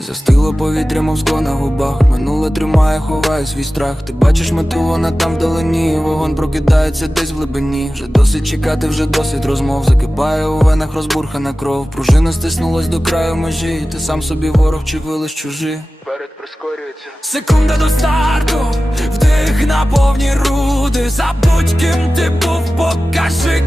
Застило повітря, мов скло на губах. Минуле тримає, ховає свій страх. Ти бачиш мету, вона там вдалині. Вогонь прокидається десь в глибині. Вже досить чекати, вже досить розмов. Закипає у венах розбурхана кров. Пружина стиснулась до краю межі. Ти сам собі ворог чи вилиш чужі. Перед прискорюється. Секунда до старту, вдих на повні руди. Забудь, ким ти був, покажи,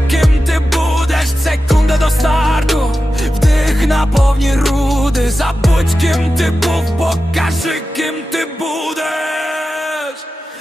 ким ти будеш. Секунда до старту, вдих на повні руди. Забудь, ким ти був, покажи, ким ти будеш.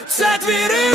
Це твій ривок,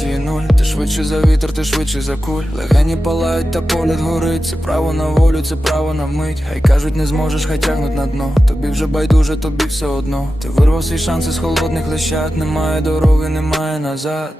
гравітації нуль. Ти швидше за вітер, ти швидше за куль. Легені палають та погляд горить. Це право на волю, це право на мить. Хай кажуть, не зможеш, хай тягнуть на дно. Тобі вже байдуже, тобі все одно. Ти вирвав свій шанс із холодних лещат. Немає дороги, немає назад.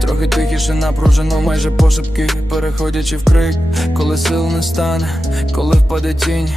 Трохи тихіше напружено, майже пошепки Переходячи в крик, коли сил не стане, коли впаде тінь.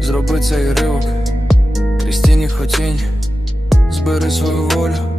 Зроби цей ривок, крізь тіні хотінь. Збери свою волю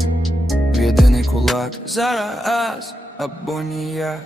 єдиний кулак. Зараз. Або ніяк.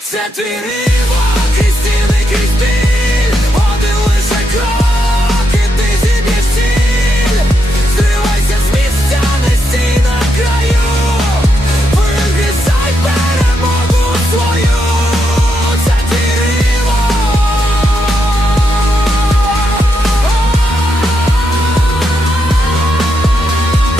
Це твій рівок, і стіни крізь